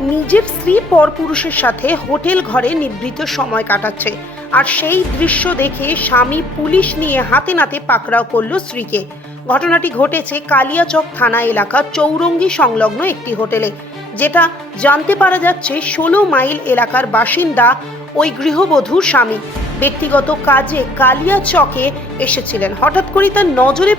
নিজের স্ত্রী পরপুরুষের সাথে হোটেল ঘরে নিভৃত সময় কাটাচ্ছে। আর সেই দৃশ্য দেখে স্বামী পুলিশ নিয়ে হাতে নাতে পাকড়াও করল স্ত্রীকে। ঘটনাটি ঘটেছে কালিয়াচক থানা এলাকা চৌরঙ্গি সংলগ্ন একটি হোটেলে, যেটা জানতে পারা যাচ্ছে ষোলো মাইল এলাকার বাসিন্দা ওই গৃহবধূর স্বামী। ব্যক্তিগত কাজে কালিয়াচকে এসেছিলেন। হঠাৎ করে তার নজরে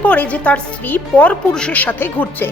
পড়ে যে তার স্ত্রী পর পুরুষের সাথে ঘুরছে।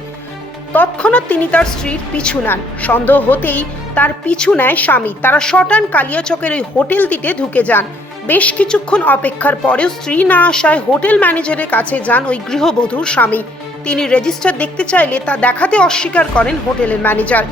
তৎক্ষণাৎ তিনি তার স্ত্রীর পিছু নেন। সন্দেহ হতেই তার পিছু নেয় স্বামী। তারা শটান কালিয়াচকের ওই হোটেলটিতে ঢুকে যান। বেশ কিছুক্ষণ অপেক্ষার পরেও স্ত্রী না আসায় হোটেল ম্যানেজারের কাছে যান ওই গৃহবধূর স্বামী। তিনি রেজিস্টার দেখতে চাইলে তা দেখাতে অস্বীকার করেন হোটেলের ম্যানেজার।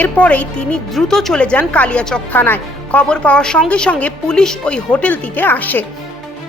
এরপরেই তিনি দ্রুত চলে যান কালিয়াচক থানায়। খবর পাওয়ার সঙ্গে সঙ্গে পুলিশ ওই হোটেলটিতে আসে।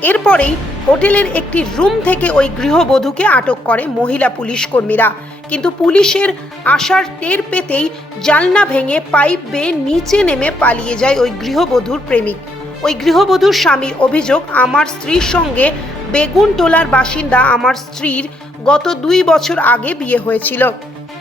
এরপরেই হোটেলের একটি রুম থেকে ওই গৃহবধূকে আটক করে মহিলা পুলিশ কর্মীরা। কিন্তু পুলিশের আসার টের পেতেই জালনা ভেঙে পাইপ বেয়ে নিচে নেমে পালিয়ে যায় ওই গৃহবধূর প্রেমিক। ওই গৃহবধূর স্বামীর অভিযোগ, আমার স্ত্রীর সঙ্গে বেগুন বেগুনটোলার বাসিন্দা আমার স্ত্রীর গত দুই বছর আগে বিয়ে হয়েছিল।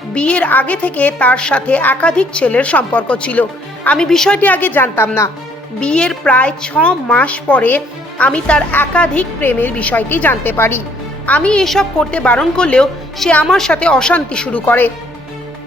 বিয়ের আগে থেকে তার সাথে একাধিক ছেলের সম্পর্ক ছিল। আমি বিষয়টি আগে জানতাম না। বিয়ের প্রায় ছ মাস পরে আমি তার একাধিক প্রেমের বিষয়টি জানতে পারি। আমি এসব করতে বারণ করলেও সে আমার সাথে অশান্তি শুরু করে।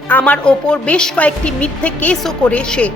আমার ওপর বেশ কয়েকটি মিথ্যে কেসও করে সে।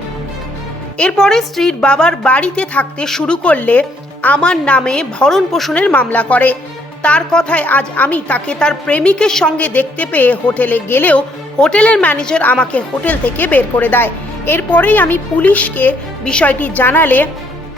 এরপরে স্ত্রীর বাবার বাড়িতে থাকতে শুরু করলে আমার নামে ভরণ পোষণের মামলা করে। তার কথায় আজ আমি তাকে তার প্রেমিকের সঙ্গে দেখতে পেয়ে হোটেলে গেলেও হোটেলের ম্যানেজার আমাকে হোটেল থেকে বের করে দেয়। এরপরেই আমি পুলিশকে বিষয়টি জানালে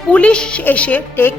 পুলিশ এসে টেক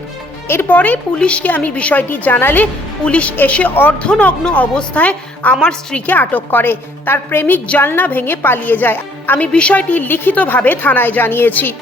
এরপরে পুলিশকে আমি বিষয়টি জানালে পুলিশ এসে অর্ধনগ্ন অবস্থায় আমার স্ত্রীকে আটক করে। তার প্রেমিক জালনা ভেঙে পালিয়ে যায়। আমি বিষয়টি লিখিতভাবে থানায় জানিয়েছি।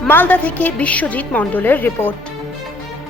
মালদা থেকে বিশ্বজিৎ মণ্ডলের রিপোর্ট।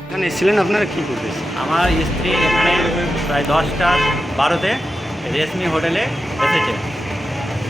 এখানে এসেছিলেন আপনারা? কী করতে আমার স্ত্রী এখানে প্রায় দশটা বারোতে রেশমি হোটেলে এসেছে।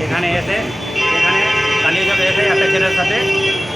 এখানে এসে এখানে কালিয়াচকে এসে একটা ছেলের সাথে।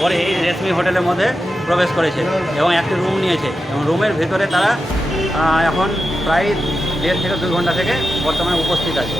ওর এই রেশমি হোটেলের মধ্যে প্রবেশ করেছে এবং একটি রুম নিয়েছে এবং রুমের ভেতরে তারা এখন প্রায় দেড় থেকে দুই ঘণ্টা থেকে বর্তমানে উপস্থিত আছে।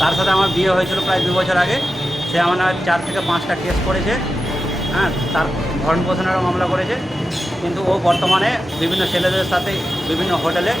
তার সাথে আমার বিয়ে হয়েছিল প্রায় দু বছর আগে। সে আমার চার থেকে পাঁচটা কেস করেছে। হ্যাঁ তার ভরণ পোষণেরও মামলা করেছে। কিন্তু ও বর্তমানে বিভিন্ন ছেলেদের সাথে বিভিন্ন হোটেলে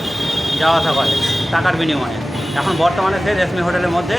যাওয়া আসা করে, টাকার বিনিময়ে। এখন বর্তমানে সে রেশমি হোটেলের মধ্যে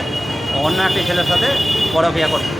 অন্য একটি ছেলের সাথে পরকিয়া করছে,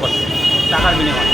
টাকার বিনিময়ে।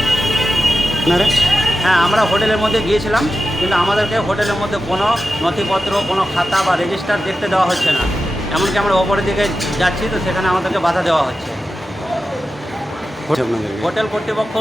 আপনারা? হ্যাঁ আমরা হোটেলের মধ্যে গিয়েছিলাম কিন্তু আমাদেরকে হোটেলের মধ্যে কোনো নথিপত্র কোনো খাতা বা রেজিস্টার দেখতে দেওয়া হচ্ছে না। এমনকি আমরা ওপরের দিকে যাচ্ছি তো সেখানে আমাদেরকে বাধা দেওয়া হচ্ছে। হোটেল কর্তৃপক্ষ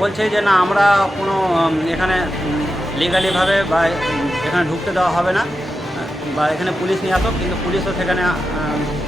বলছে যে না আমরা কোনো এখানে লিগালিভাবে বা এখানে ঢুকতে দেওয়া হবে না বা এখানে পুলিশ নিয়ে আসো কিন্তু পুলিশও সেখানে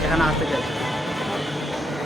এখানে আসতে চাইছে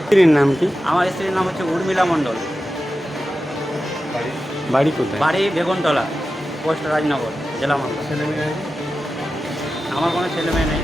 স্ত্রীর নাম কি? আমার স্ত্রীর নাম হচ্ছে উর্মিলা মণ্ডল। বাড়ি কোথায়? বাড়ি বেগুনতলা পোস্ট রাজনগর জেলা মালদা আমার কোনো ছেলে মেয়ে নেই।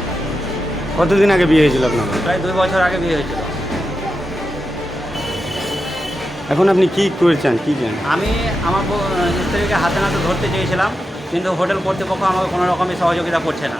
কতদিন আগে বিয়ে হয়েছিল আপনার? প্রায় দুই বছর আগে বিয়ে হয়েছিল। এখন আপনি কি করেছেন কি জানেন? আমি আমার স্ত্রীকে হাতে নাতে ধরতে চেয়েছিলাম কিন্তু হোটেল কর্তৃপক্ষ আমাকে কোনো রকমই সহযোগিতা করছে না।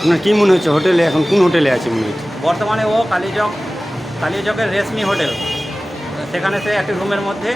আপনার কী মনে হচ্ছে হোটেলে এখন কোন হোটেলে আছে মনে হচ্ছে? বর্তমানে ও কালীচক কালীচকের রেশমি হোটেল। সেখানে সে একটি রুমের মধ্যে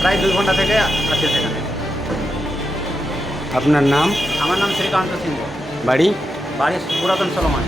প্রায় দুই ঘণ্টা থেকে আছে সেখানে আপনার নাম? আমার নাম শ্রীকান্ত সিংহ। বাড়ি? বাড়ি পুরাতন সলমান।